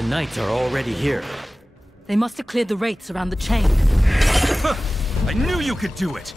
The knights are already here. They must have cleared the wraiths around the chain. I knew you could do it!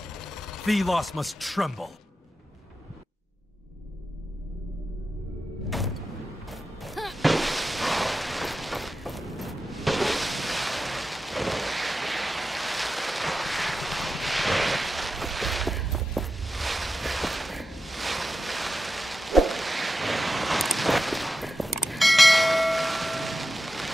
Thelos must tremble.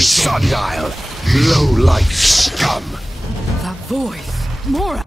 Touch the sundial! Low-life scum! That voice! Mora!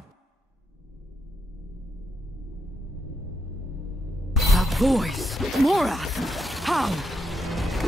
That voice! Morath! How?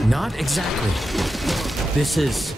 Not exactly. This is...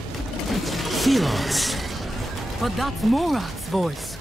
Thelos. But that's Morath's voice.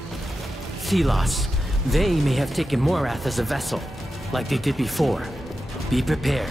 Thelos. They may have taken Morath as a vessel, like they did before. Be prepared.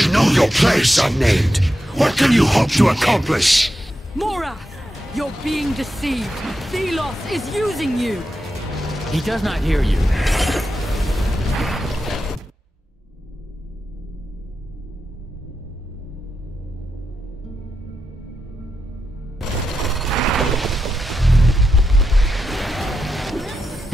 Should know your place, unnamed! What can you hope to accomplish? Morath! You're being deceived! Thelos is using you! He does not hear you.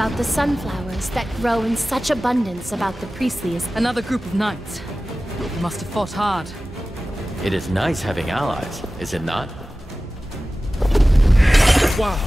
About the sunflowers that grow in such abundance about the priestly. Another group of knights. You must have fought hard. It is nice having allies, is it not? Wow.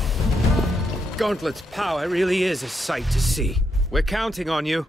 Gauntlet's power really is a sight to see. We're counting on you.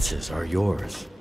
Senses are yours.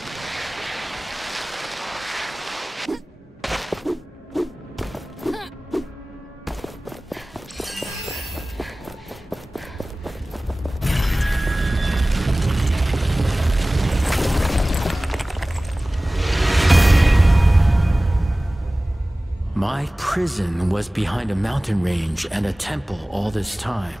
Prison was behind a mountain range and a temple all this time.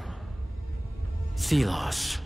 Thelos.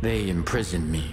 They imprisoned me.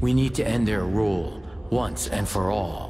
We need to end their rule, once and for all.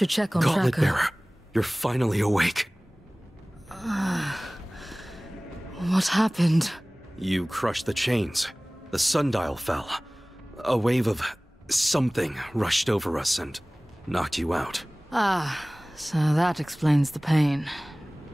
Should check on Gauntlet Tracker. Bearer, you're finally awake. What happened? You crushed the chains. The sundial fell. A wave of something rushed over us and knocked you out. Ah, so that explains the pain.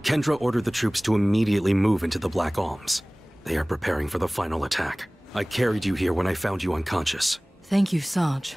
Kendra ordered the troops to immediately move into the Black Alms. They are preparing for the final attack. I carried you here when I found you unconscious. Thank you, Sarge.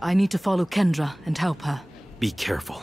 I need to follow Kendra and help her. Be careful.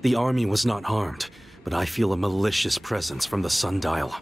The army was not harmed, but I feel a malicious presence from the sundial.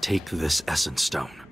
Take this Essence Stone.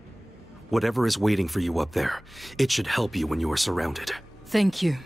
Whatever is waiting for you up there, it should help you when you are surrounded. Thank you.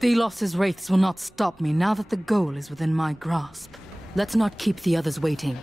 Thelos's wraiths will not stop me now that the goal is within my grasp. Let's not keep the others waiting.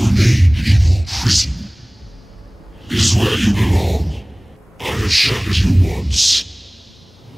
Remained in your prison. Is where you belong. I have shepherded you once.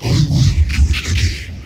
I will do it again.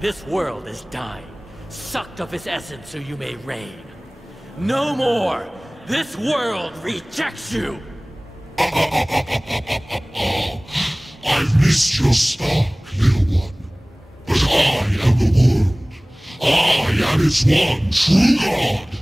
This world is dying, sucked of its essence so you may reign. No more! This world rejects you! I've missed your spark, little one. But I am the world. I am its one true God.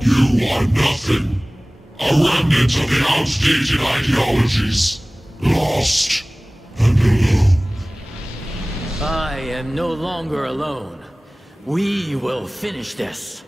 You are nothing. A remnant of the outdated ideologies. Lost and alone. I am no longer alone. We will finish this.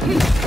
Hmm.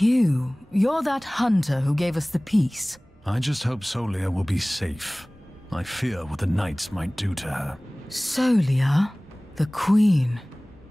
You, you're that hunter who gave us the peace. I just hope Solia will be safe. I fear what the Knights might do to her. Solia? The Queen.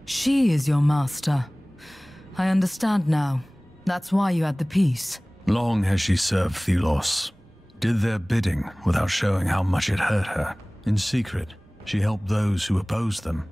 She is your master. I understand now. That's why you had the peace. Long has she served Thelos. Did their bidding without showing how much it hurt her. In secret, she helped those who opposed them.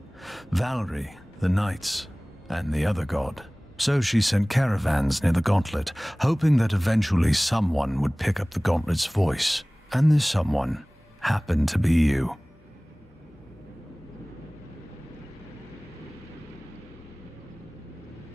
Valerie, the Knights, and the other god. So she sent caravans near the Gauntlet, hoping that eventually someone would pick up the Gauntlet's voice. And this someone happened to be you.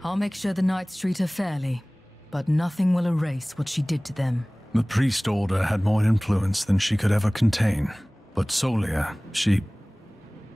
I'll make sure the Knights treat her fairly, but nothing will erase what she did to them. The priest order had more influence than she could ever contain. But Solia, she...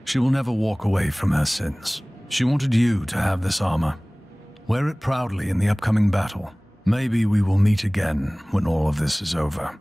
She will never walk away from her sins. She wanted you to have this armor. Wear it proudly in the upcoming battle. Maybe we will meet again when all of this is over.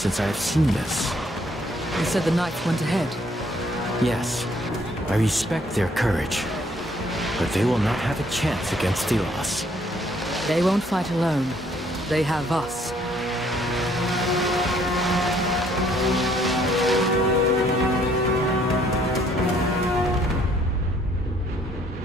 Since I have seen this. You said the Knights went ahead. Yes, I respect their courage. But they will not have a chance against Thelos. They won't fight alone. They have us.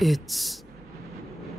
It's...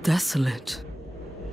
desolate.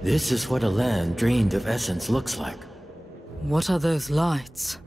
This is what a land drained of essence looks like. What are those lights?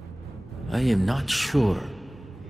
I am not sure.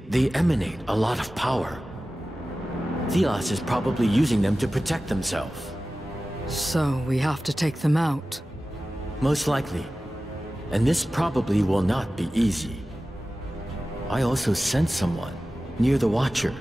They emanate a lot of power. Thelos is probably using them to protect themselves. So we have to take them out. Most likely. And this probably will not be easy. I also sense someone near the Watcher.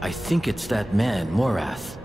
I think it's that man, Morath.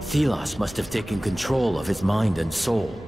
Thelos must have taken control of his mind and soul.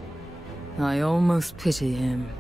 I almost pity him.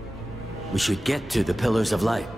We should get to the Pillars of Light.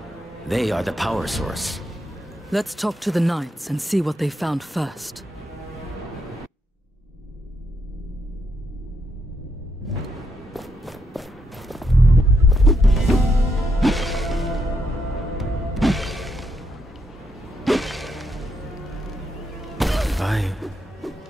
They are the power source. Let's talk to the Knights and see what they found first. I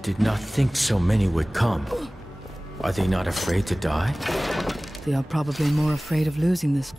did not think so many would come. Are they not afraid to die? They are probably more afraid of losing this.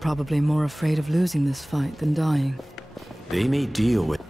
Probably more afraid of losing this fight than dying. They may deal with...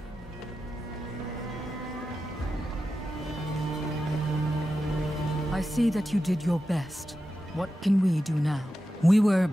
I see that you did your best. What can we do now? We were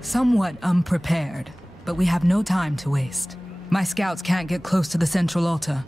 somewhat unprepared, but we have no time to waste. My scouts can't get close to the central altar.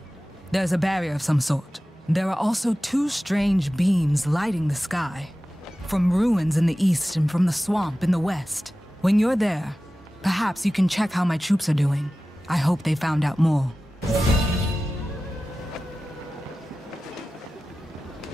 There's a barrier of some sort. There are also two strange beams lighting the sky. From ruins in the east and from the swamp in the west. When you're there, perhaps you can check how my troops are doing. I hope they found out more.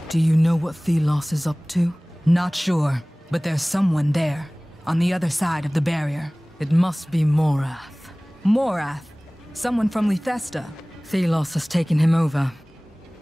Do you know what Thelos is up to? Not sure, but there's someone there, on the other side of the barrier. It must be Morath. Morath, someone from Lethesta. Thelos has taken him over.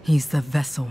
He's the vessel.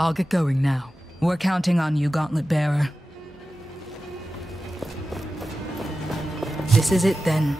I'll get going now. We're counting on you, Gauntlet Bearer. This is it then.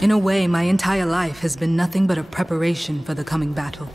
In a way, my entire life has been nothing but a preparation for the coming battle.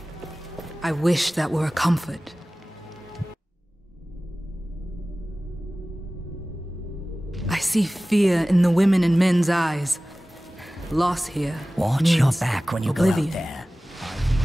I wish that were a comfort. I see fear in the women and men's eyes. Loss here. Watch your back when you oblivion. go out there.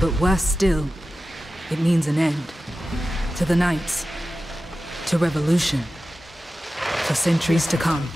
But worse still, it means an end. To the Knights. To revolution. For centuries to come.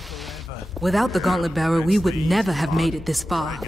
Without the Gauntlet Bearer, we would never have made it this far.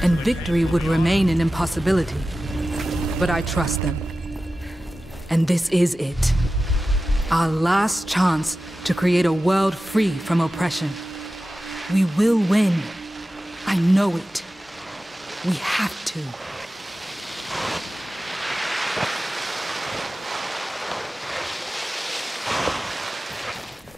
And victory would remain an impossibility. But I trust them. And this is it. Our last chance to create a world free from oppression. We will win. I know it. We have to.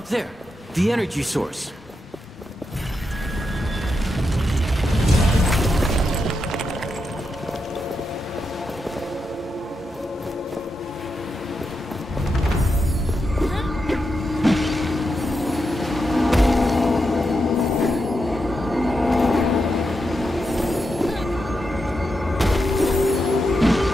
Up there, the energy source.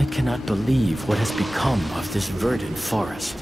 I cannot believe what has become of this verdant forest.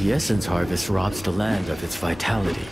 The essence harvest robs the land of its vitality.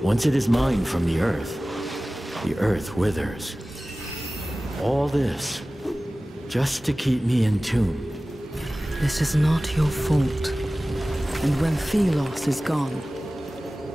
Once it is mined from the earth, the earth withers. All this, just to keep me in tune. This is not your fault. And when Thelos is gone,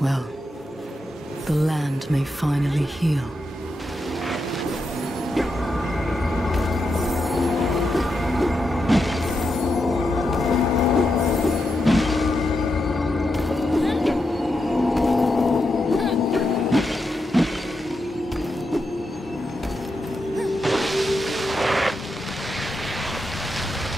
well, the land may finally heal.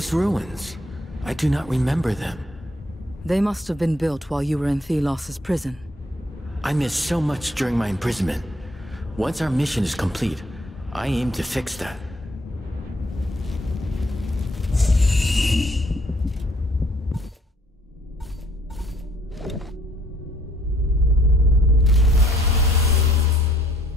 Those ruins. I do not remember them. They must have been built while you were in Thelos's prison. I missed so much during my imprisonment. Once our mission is complete, I aim to fix that.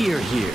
Puppeteer here.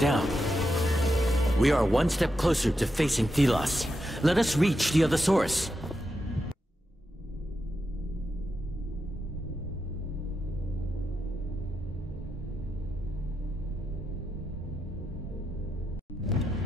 Down. We are one step closer to facing Thelos. Let us reach the other source.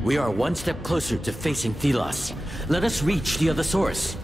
We are one step closer to facing Thelos. Let us reach the other source.